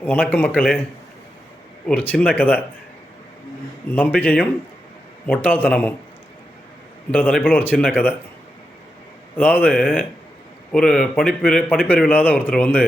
வணக்கம் மக்களே. ஒரு சின்ன கதை. நம்பிக்கையும் முட்டாள்தனமும் என்ற தலைப்பில் ஒரு சின்ன கதை. அதாவது ஒரு படிப்பு படிப்பறிவு இல்லாத ஒருத்தர் வந்து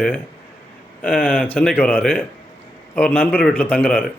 சென்னைக்கு வராரு. அவர் நண்பர் வீட்டில் தங்குறாரு.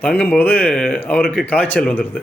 தங்கும்போது அவருக்கு காய்ச்சல் வந்துடுது.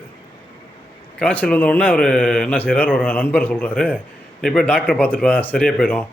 காய்ச்சல் வந்த உடனே அவர் என்ன செய்கிறார் ஒரு நண்பர் சொல்கிறாரு நீ போய் டாக்டரை பார்த்துட்டு வா சரியாக போயிடும்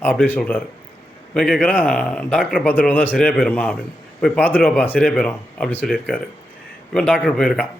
அப்படின்னு சொல்கிறாரு இவன் கேட்குறான் டாக்டரை பார்த்துட்டு வந்தால் சரியாக போயிடுமா அப்படின்னு. போய் பார்த்துட்டு வாப்பா சரியாக போயிடும் அப்படின்னு சொல்லியிருக்காரு. இவன் டாக்டர் போயிருக்கான்.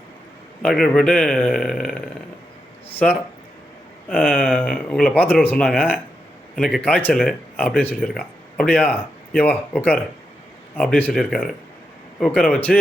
டாக்டர் போய்ட்டு சார் உங்களை பார்த்துட்டு வர சொன்னாங்க. எனக்கு காய்ச்சல் அப்படின்னு சொல்லியிருக்கான். அப்படியா? ஏவா உட்காரு அப்படின்னு சொல்லியிருக்காரு. உட்கார வச்சு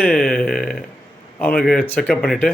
அவனுக்கு செக்கப் பண்ணிவிட்டு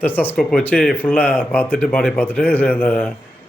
தெஸ்டாஸ்கோப் வச்சு ஃபுல்லாக பார்த்துட்டு பாடி பார்த்துட்டு அந்த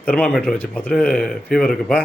தெர்மாமீட்டர் வச்சு பார்த்துட்டு ஃபீவர் இருக்குப்பா.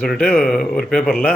சொல்லிட்டு ஒரு பேப்பரில்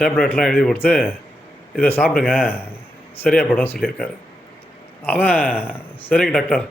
டேப்லெட்லாம் எழுதி கொடுத்து இதை சாப்பிடுங்க சரியாக போடும் சொல்லியிருக்காரு. அவன் சரிங்க டாக்டர்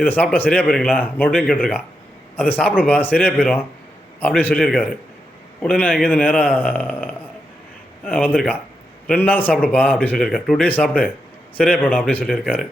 இதை சாப்பிட்டா சரியாக போயிருங்களா? மறுபடியும் கேட்டிருக்கான். அதை சாப்பிடுப்பா சரியாக போயிடும் அப்படின்னு சொல்லியிருக்காரு. உடனே அங்கேருந்து நேராக வந்திருக்கான். ரெண்டு நாள் சாப்பிடுப்பா அப்படின்னு சொல்லியிருக்காரு. டூ டேஸ் சாப்பிடு சரியாக போயிடும் அப்படின்னு சொல்லியிருக்காரு.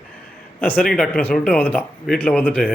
சரிங்க டாக்டர் சொல்லிட்டு வந்துட்டான். வீட்டில் வந்துட்டு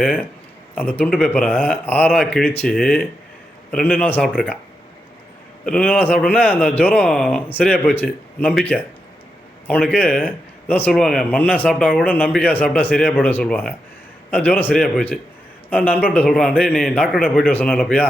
அந்த துண்டு பேப்பரை ஆறாக கிழித்து ரெண்டு நாள் சாப்பிட்ருக்கான். ரெண்டு நாள் சாப்பிட்டோன்னே அந்த ஜுரம் சரியாக போச்சு நம்பிக்கை. அவனுக்கு இதான் சொல்லுவாங்க மண்ணை சாப்பிட்டா கூட நம்பிக்கையாக சாப்பிட்டா சரியாக போய்டும் சொல்லுவாங்க. அது ஜுரம் சரியாக போச்சு. நண்பர்கிட்ட சொல்கிறான் டேய் நீ டாக்டர்கிட்ட போயிட்டு வர சொன்னப்பையா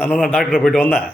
அதனால் நான் டாக்டரை போயிட்டு வந்தேன்.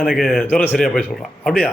எனக்கு ஜுரம் சரியாக போய் சொல்கிறான் அப்படியா?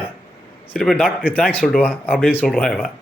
சரி போய் டாக்டருக்கு தேங்க்ஸ் சொல்லிட்டு வா அப்படின்னு சொல்கிறான் இவன்.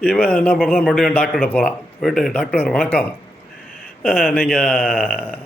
இவன் என்ன பண்ணுறான்? மறுபடியும் டாக்டர்கிட்ட போகிறான் போயிட்டு டாக்டர் வணக்கம். நீங்கள்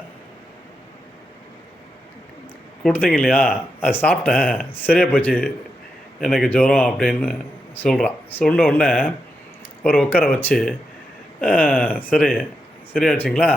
கொடுத்தீங்க இல்லையா? அது சாப்பிட்டேன். சரியாக போச்சு. எனக்கு ஜுரம் அப்படின்னு சொல்கிறான் சொன்ன உடனே ஒரு உட்கார வச்சு சரி சரியாச்சுங்களா?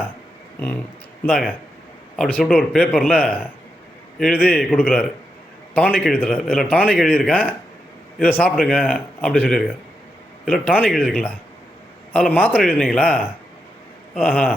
ம் இந்தாங்க. அப்படி சொல்லிட்டு ஒரு பேப்பரில் எழுதி கொடுக்குறாரு. டானிக் எழுதுறாரு. இதில் டானிக் எழுதியிருக்கேன். இதை சாப்பிடுங்க அப்படி சொல்லியிருக்காரு. இல்லை டானிக் எழுதிருக்கீங்களா? அதில் மாத்திரை எழுதுனீங்களா? ஆஹா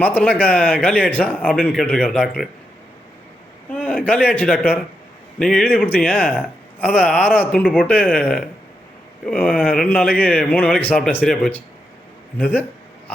மாத்திரைலாம் க காலி ஆகிடுச்சா அப்படின்னு கேட்டிருக்காரு டாக்டர் காலி ஆகிடுச்சு டாக்டர் நீங்கள் எழுதி கொடுத்தீங்க. அதை ஆறாக துண்டு போட்டு ரெண்டு நாளைக்கு மூணு வேளைக்கு சாப்பிட்டேன். சரியாக போச்சு. என்னது?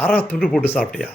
ஆறாக துண்டு போட்டு சாப்பிட்டியா?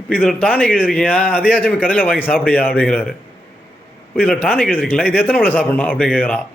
இப்போ இதில் டானிக் எழுதுறீங்க அதையாச்சும் கடையில் வாங்கி சாப்பிடியா அப்படிங்கிறாரு. இதில் டானிக் எழுதிருக்கீங்களா? இது எத்தனை வேலை சாப்பிட்ணும்? அப்படின்னு கேட்குறான்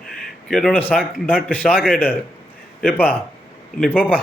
கேட்டோடனே ஷாக் டாக்டர் ஷாக் ஆகிட்டார் ஏப்பா நீ போப்பா.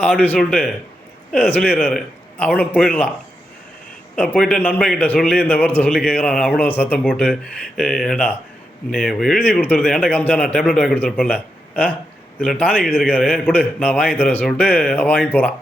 அப்படின்னு சொல்லிட்டு சொல்லிடுறாரு. அவனும் போயிடுறான் போயிட்டு நண்பன்கிட்ட சொல்லி இந்த வார்த்தை சொல்லி கேட்குறான் அவனும் சத்தம் போட்டு ஏடா நீ எழுதி கொடுத்துருது ஏன்டா காமிச்சா நான் டேப்லெட் வாங்கி கொடுத்துருப்பேன்ல? ஆ? இதில் டானிக் எழுதியிருக்காரு. கொடு நான் வாங்கி தரேன் சொல்லிட்டு அவன் வாங்கி போகிறான்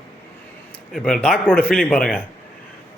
இப்போ டாக்டரோட ஃபீலிங் பாருங்கள்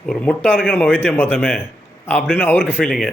ஒரு முட்டாருக்கு நம்ம வைத்தியம் பார்த்தோமே அப்படின்னு அவருக்கு ஃபீலிங்கு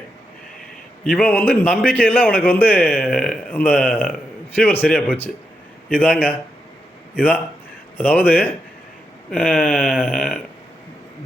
இவன் வந்து நம்பிக்கையில் அவனுக்கு வந்து அந்த ஃபீவர் சரியாக போச்சு. இதாங்க. இதான் அதாவது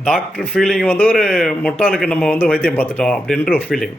டாக்டர் ஃபீலிங் வந்து ஒரு முட்டாளுக்கு நம்ம வந்து வைத்தியம் பார்த்துட்டோம் அப்படின்ற ஒரு ஃபீலிங்.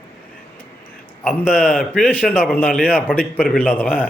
அந்த பேஷண்ட் அப்படின்னா இல்லையா படிப்பறிவு இல்லாதவன்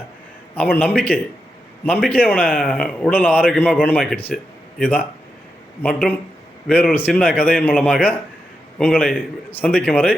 அவன் நம்பிக்கை. நம்பிக்கை அவனை உடல் ஆரோக்கியமாக குணமாக்கிடுச்சு. இதுதான் மற்றும் வேறொரு சின்ன கதையின் மூலமாக உங்களை சந்திக்கும் வரை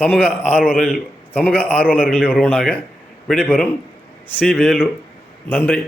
சமூக ஆர்வலர்கள் சமூக ஆர்வலர்களில் ஒருவனாக விடைபெறும் சி வேலு நன்றி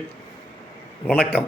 வணக்கம்.